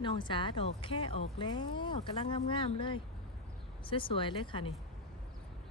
พี่น้องจ๋าดอกแค่ออกแล้วกำลังงามๆเลย สวยๆเลยค่ะนี่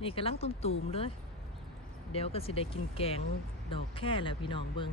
นี่กำลังตุ่มๆเลย เดี๋ยวก็สิได้กินแกงดอกแค่แล้วพี่น้องเบิง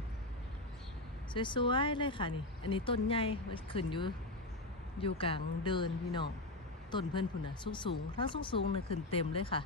สวยๆเลยค่ะนี่ อันนี้ต้นใหญ่มันขึ้นอยู่อยู่กลางเดินพี่น้องต้นเพิ่อนพุ่นน่ะสูงสูงๆทั้งสูงสูงๆน่ะขึ้นเต็มเลยค่ะ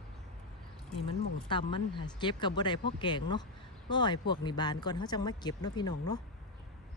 นี่มันหม่งต่ำมันเก็บกับบ่ได้พ่อแกงเนาะร้อยพวกนี่บานก่อนเขาจังมาเก็บเนาะพี่น้องเนาะ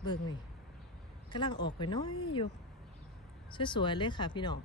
เบิ่งนี่กำลังออกไปน้อยอยู่ สวยๆเลยค่ะพี่น้อง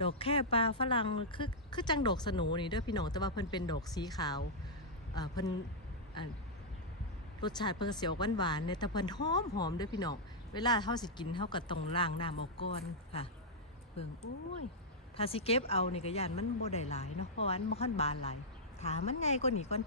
ดอกแค่ปลาฝรั่งคือคือจังดอกสนูนี่เด้อพี่น้องแต่ว่าเพิ่นเป็นดอกสีขาวอ่าเพิ่นอ่ารสชาติเพิ่นก็สิออกหวานๆเนี่ยแต่เพิ่นหอมหอมเด้อพี่น้องเวลาเฮาสิกินเฮาก็ต้องล้างน้ำออกก่อนค่ะเบิ่งโอ้ยถ้าสิเก็บเอานี่ก็ย่านมันบ่ได้หลายเนาะเพราะว่ามันบ่คันบานหลายถามันใหญ่กว่านี้ก่อน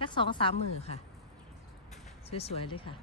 จัก2-3มื้อค่ะ สวยๆเลยค่ะ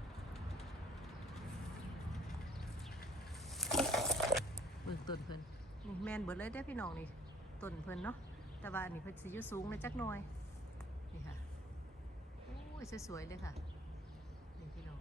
เบิ่งต้นเพิ่นนี่แมนเบิดเลยได้พี่น้องนี่ต้นเพิ่นเนาะแต่ว่าอันนี่เพิ่นสิอยู่สูงเลยจักหน่อยนี่ค่ะโอ้ยสวยๆเลยค่ะนี่พี่น้อง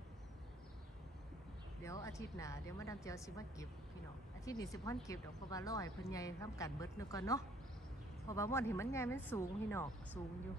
เดี๋ยวอาทิตย์หน้าเดี๋ยวมาดามเจียวสิมาเก็บพี่น้องอาทิตย์นี้สิพ่อนเก็บดอกเพราะว่าร้อยเพิ่นใหญ่ทำกันเบิดนึกก่อนเนาะเพราะว่าม่อนเห็นมันใหญ่มันสูงพี่น้องสูงอยู่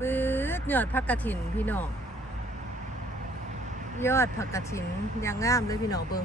บืดยอดผักกระถินพี่น้องยอดผักกระถินยังงามเลยพี่น้องเบิ่ง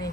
นี่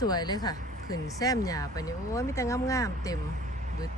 สวยๆเลยค่ะขึ้นแซมหยาไปนี่โอ้ยมีแต่งามๆเต็มบึด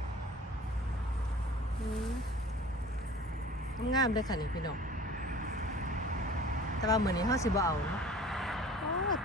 งามๆเลยค่ะนี่พี่น้องแต่ว่าเหมือนนี้ห้าสิบเอาเนาะ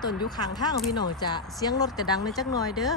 ต้นอยู่ข้างทางพี่น้องจะเสียงรถกระดังในจักหน่อยเด้อ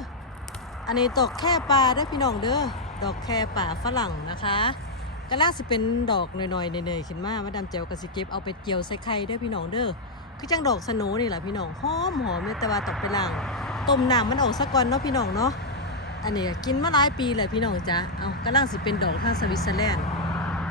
อันนี้ดอกแค่ปลาเด้พี่น้องเด้อดอกแค่ป่าฝรั่งนะคะก็ล่าสิเป็นดอกหน่อยๆเนยๆขึ้นมามาดามเจียวกับสิเก็บเอาไปเกี่ยวใส่ไข่เด้พี่น้องเด้อ คือจังดอกสโนนี่แหละพี่น้องหอมหอมเนี่ยแต่ว่าตกไปล่างต้มน้ำมันออกสักก่อนเนาะพี่น้องเนาะอันนี้กินมาหลายปีเลยพี่น้องจ้ะเอากำลังสิเป็นดอกทางสวิตเซอร์แลนด์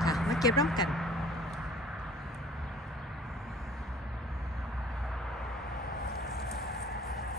ค่ะมาเก็บน้ำกัน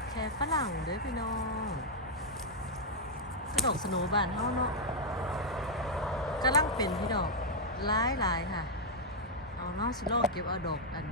แค่ฝรั่งเด้อพี่น้องก็ดอกสโนบานเฮาเนาะกำลังเป็นพี่น้องหลายหลายค่ะ เอาเนาะสิลองเก็บเอาดอกอัน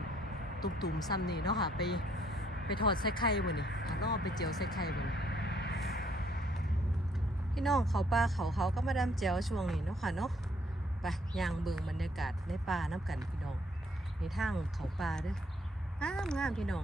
ตุ่มๆซ้ำนี่เนาะค่ะ ไปไปทอดใส่ไข่บ่นี่อะลองไปเจียวใส่ไข่บ่นี่พี่น้องเขาป่าเขาเขาก็มาดำเจียวช่วงนี้เนาะค่ะเนาะไปย่างเบิ่งบรรยากาศในป่าน้ำกันพี่น้องในี่ทางเขาป่าด้องามงามพี่น้อง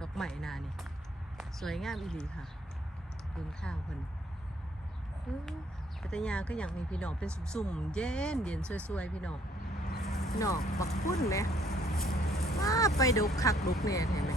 ดอกใหม่นานี่สวยงามอีหลีค่ะเบิ่งทางเพิ่นปัตยาก็อย่างนี้พี่น้องเป็นสุ่มๆเย็นเย็นสวยๆพี่น้องพี่น้องบักพุ่นไหม ว่าไปดุกคักดุกเนี่ยเห็นไหม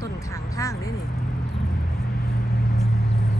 ต้นขางทางนี่นี่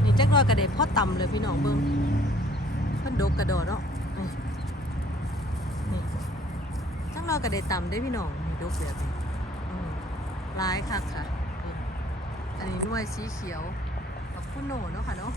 นี่จักหน้อยกระเด็พ่อต่ำเลยพี่น้องเบิ้งเพิ่นดกกระโดดเนาะนี่จักหน้อยกระเด็ต่ำได้พี่น้องนี่ดกแบบนี้อืมหลายคักค่ะ อันนี้นวยสีเขียวกับคุณโหนเนาะค่ะเนาะ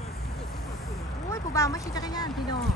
โอ้ยผู้บ่าวมาขี่จักรยานพี่น้อง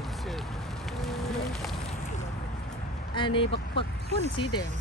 อันนี้บักบักพุ่นสีแดง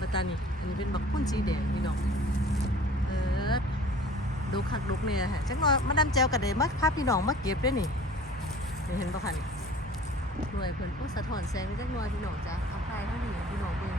บัตานี่อันนี้เป็นบักพุ่นสีแดงพี่น้องเออดูคักดุกเนี่ยฮะจักหน่อยมาดามแจวกับเดมาพาพพี่น้องมาเก็บด้วยนี่เห็นปะคะนี่หน่วยเพิ่นผู้สะท้อนแสงจักหน่อยพี่น้องจ้ะเอาไปเท่านี้พี่น้องเบิ่ง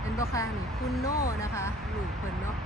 เห็นปะคะนี่คุณโน่นะคะลูกเพิ่นเนาะ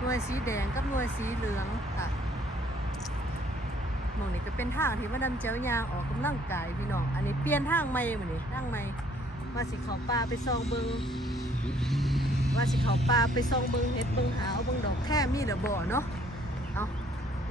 หน่วยสีแดงกับหน่วยสีเหลืองค่ะมองนี่ก็เป็นทางที่มาดามแจวยางออกกำลังกายพี่น้อง อันนี้เปลี่ยนทางใหม่เหมือนี้ทางใหม่มาสิเขาป่าไปซองเบิง ว่าสิเขาปลาไปส่องเบิงเห็ดเบิงหาวเบิงดอกแค่มีเดอบ่อเนาะเอา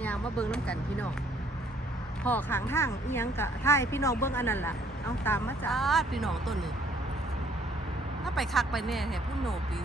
ยางมาเบิงน้ำกันพี่น้องพอขางทางเอียงกะท่ายพี่น้องเบิงอันนั้นล่ะเอาตามมาจ้าพี่น้องต้นนี้ถ้าไปคักไปแน่แถบพุ่นโหนปี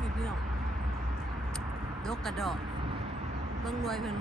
นี่พี่น้องดกกระดอกเบิงรวยเพิ่น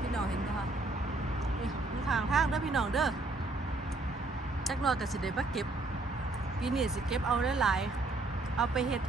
พี่น้องเห็นปะคะมันขางทางเด้อพี่น้องเด้อจักหน่อยก็สิได้มาเก็บ ปีนี้สิเก็บเอาหลายๆเอาไปเฮ็ด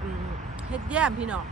เฮ็ดแยมพี่น้อง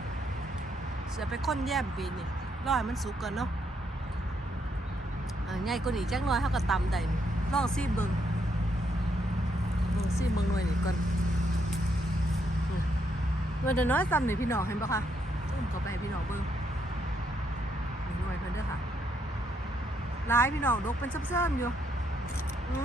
เสียไปค้นแยมปีนี้รอให้มันสุกก่อนเนาะอ่าใหญ่กว่านี้จักหน่อยเฮาก็ตำได้นี่ลองซีเบิงลองซีเบิงหน่อยนี่ก่อนอืมหน่วยน้อยซ้ำนี่พี่น้องเห็นปะคะอุ้มเข้าไปพี่น้องเบิ่งหน่วยเพิ่นเด้อค่ะหลายพี่น้องดกเป็นเซิ่อมๆอยู่อื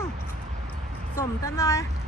มสมจังเลยอื้อหือ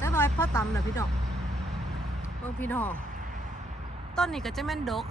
จักหน่อยพ่อตำนะพี่น้องเบิ่งพี่น้องต้นนี้ก็จะแม่นดก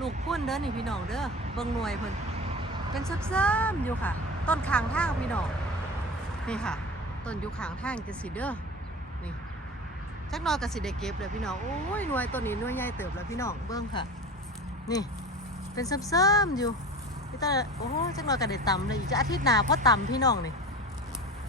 ลูกพุ่นเด้อนี่พี่น้องเด้อเบิ่งหน่วยเพิ่นเป็นซ้ำๆอยู่ค่ะ ต้นขางทางพี่น้องนี่ค่ะ ต้นอยู่ขางทางจะสิเด้อนี่จักน่อยก็สิได้เก็บเลยพี่น้องโอ้ยหน่วยต้นนี้หน่วยใหญ่เติบแล้วพี่น้องเบิ่งค่ะ นี่ เป็นซ้ำๆอยู่พี่ตาโอ้ยจักน่อยก็ได้ตำเลยอีกจะอาทิตย์หน้าพ่อตำพี่น้องนี่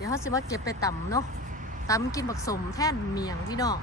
ดี๋ยวเขาสิมาเก็บไปตำเนาะตำกินบักสมแท่นเมียงพี่น้อง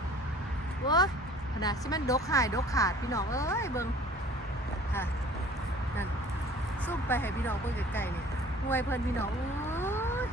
เว้ยขนาดที่มันดกหายดกขาดพี่น้องเอ้ยเบิ่งค่ะนั่นซุ่มไปให้พี่น้องเบิ่งไกลๆนี่หน่วยเพิ่นพี่น้องโอ้ย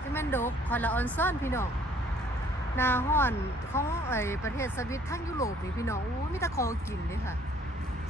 ที่มันดกคอนละออนซ่อนพี่น้องนาห้อนของไอ้ประเทศสวิตทั้งยุโรปนี่พี่น้องโอ้ยมีแต่ของกินเลยค่ะ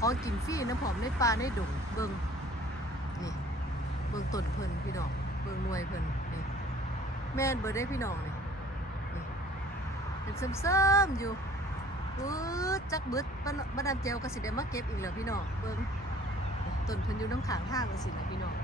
ของกินฟรีน้ำผอมในป่าในดงเบิ่งนี่เบิ่งต้นเพิ่นพี่น้องเบิ่งหน่วยเพิ่นนี่ แม่นเบิดได้พี่น้องนี่นี่เป็นเสริมๆอยู่ปื๊ดจักบิดบ้านบ้านดำเจวก็สิได้มาเก็บอีกแล้วพี่น้องเบิ่งต้นเพิ่นอยู่น้ำขางทางก็สินะพี่น้อง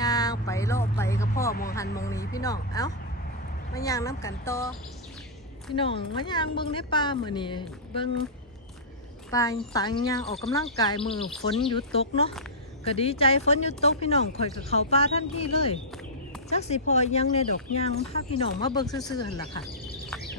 ย่างไปเลาะไปกับพ่อมองหันมองนี้พี่น้องเอ้ามาย่างน้ำกันต่อพี่น้องมาย่างเบิ่งในป่ามื้อนี้เบิ่งปลายต่างยางออกกำลังกายมือฝนหยุดตกเนาะก็ดีใจฝนหยุดตกพี่น้องข่อยกับเขาป้าทันที่เลย จักสิพอยังในดอกยางพาพี่น้องมาเบิ่งซื่อๆหั่นล่ะค่ะ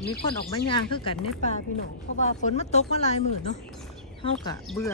มีคนออกมายางคือกันในป่าพี่น้องเพราะว่าฝนมาตกมาลายหมื้อเนาะเฮากะเบื่อ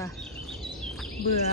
เบื่อ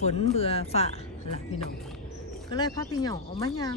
ฝนเบื่อฝ่าล่ะพี่น้องก็เลยพาพี่น้องออกมายาง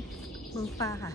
เบิ่งป่าค่ะ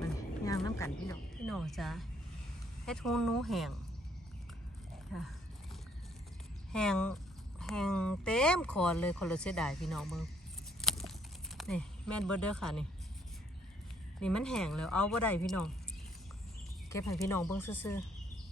มันยางน้ำกันพี่น้องพี่น้องจ้าเฮ็ดหูหนูแห้งแหงแหงเต็มคอเลยคนละเสียดายพี่น้องเบิ่ง นี่แม่นเบิดเด้อค่ะนี่นี่มันแห้งแล้วเอาบ่ได้พี่น้อง เก็บให้พี่น้องเบิ่งซื่อ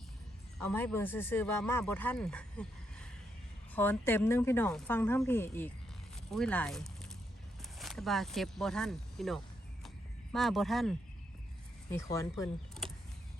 ๆเอามาให้เบิ่งซื่อๆว่ามาบ่ทันคอนเต็มหนึงพี่น้องฟังทั้งพี่อีก อุ้ยหลายแต่บาเก็บบ่ทันพี่น้องมาบ่ทันนี่คอนเพิ่น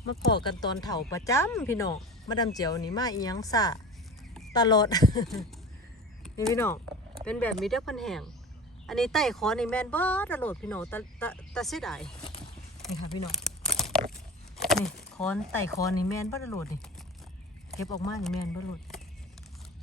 มาพอกันตอนเถ่าประจำพี่น้องมาดำเจียวนี่มาเอียงซะตลอดนี่พี่น้องเป็นแบบมีเด้อพันแหง อันนี้ใต้คอนี่แมนบ่ตลดพี่น้องตะตะตะเสียดายนี่ค่ะพี่น้องนี่คอนใต้คอนนี่แมนบ่ตลดนี่เก็บออกมานี่แมนบ่ตลด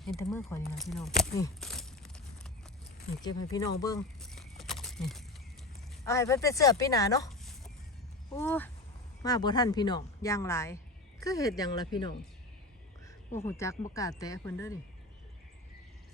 เห็นแต่มือขอยนี่ค่ะพี่น้องนี่นี่เก็บให้พี่น้องเบิ่งนี่เอาให้เพิ่นเป็นเสื้อปีหนาเนาะโอ้มาบ่ทันพี่น้องย่างหลายคือเห็ดยังละพี่น้องโอ้โหจักบกล้าแตะเพิ่นเด้อนี่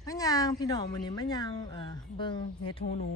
มะยางพี่น้องมื้อนี้มะยางเอ่อเบิ่งเห็ดหูหนู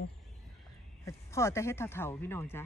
พ่อแต่เฮ็ดเฒ่าๆพี่น้องจ้ะ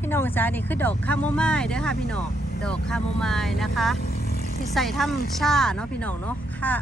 พี่น้องจ้านี่คือดอกคาโมไมล์เด้อค่ะพี่น้องดอกคาโมไมล์นะคะที่ใส่ทำชาเนาะพี่น้องเนาะค่ะ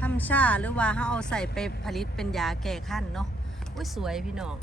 ทำชาหรือว่าเฮาเอาใส่ไปผลิตเป็นยาแก้คันเนาะอุ้ยสวยพี่น้อง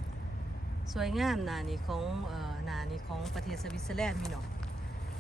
สวยงามนานี่ของเอ่อนานี่ของประเทศสวิตเซอร์แลนด์พี่น้อง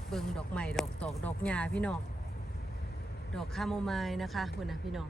เบิ่งดอกไม้ดอกตอกดอกหญ้าพี่น้องดอกคาโมไมล์นะคะคุณนะพี่น้อง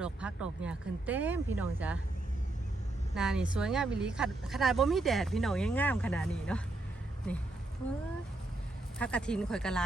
ดอกพักดอกหญ้าขึ้นเต็มพี่น้องจ้ะนานี่สวยงามบิลีขนาดขนาดบ่มีแดดพี่น้องยังงามขนาดนี้เนาะนี่พักกระถินข่อยกระไล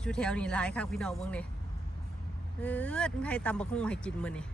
อยู่แถวนี้ไลค่ะ พี่น้องเบิ่งนี่เออให้ตำบักหุ่งให้กินมื้อนี่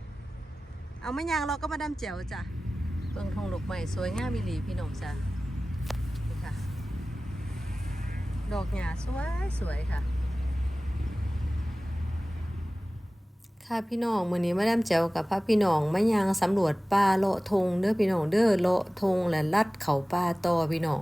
เอาไม่ยางเราก็มาดำแจ่วจ้ะเบิ่งทองดอกไม้สวยงามมิลีพี่น้องจ้ะนี่ค่ะ ดอกหญ้าสวยสวยค่ะ ค่ะพี่น้องมื้อนี้มาดามแจ๋วกับพระพี่น้องมายางสำรวจป่าเลาะทงเด้อพี่น้องเด้อเลาะทงและลัดเขาป่าต่อพี่น้อง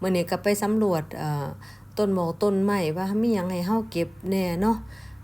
มื้อนี้ก็ไปสำรวจเอ่อต้นหมอกต้นไม้ว่ามีหยังให้เฮาเก็บแน่เนาะ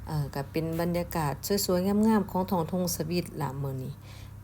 เอ่อก็เป็นบรรยากาศสวยๆงามๆของท้องทงสวิตล่ะมื้อนี้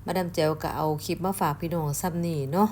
มาดามแจวก็เอาคลิปมาฝากพี่น้องซ้ำนี่เนาะ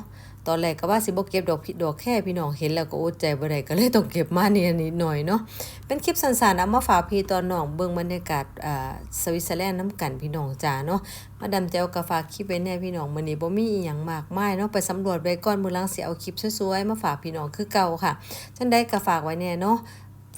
ตอนแรกก็ว่าสิบ่เก็บดอกพิดอกแค่พี่น้องเห็นแล้วก็อดใจบ่ได้ก็เลยต้องเก็บมาเนี่ยนิดหน่อยเนาะเป็นคลิปสั้นๆเอามาฝากพี่ตอนน้องเบิ่งบรรยากาศอ่าสวิตเซอร์แลนด์น้ำกันพี่น้องจ้าเนาะมาดามแจวก็ฝากคลิปไว้แน่พี่น้องมื้อนี้บ่มีอีหยังมากมายเนาะไปสำรวจไว้ก่อนมื้อหลังสิเอาคลิปสวยๆมาฝากพี่น้องคือเก่าค่ะจังได๋ก็ฝากไว้แน่เนาะ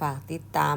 ฝากติดตาม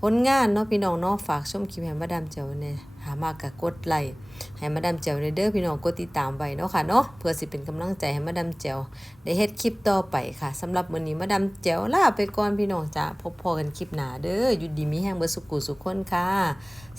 ผลงานเนาะพี่น้องเนาะฝากชมคลิปให้มาดามแจวแน่ หามากกับกดไลค์ให้มาดามแจ๋วเด้อพี่น้องกดติดตามไว้เนาะค่ะเนาะเพื่อสิเป็นกำลังใจให้มาดามแจวได้เฮ็ดคลิปต่อไปค่ะสำหรับมื้อนี้มาดามแจวลาไปก่อนพี่น้องจ้าพบพอกันคลิปหน้าเด้ออยู่ดีมีแห้งเบอร์สุกูสุขคนค่ะ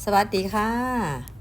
สวัสดีค่ะ